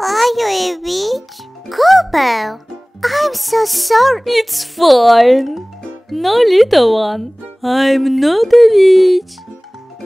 Are you a witch? Cooper! I'm so sorry. It's fine. No, little one. I'm not a witch.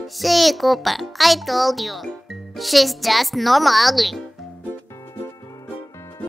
See, Cooper, I told you. She's just normal ugly.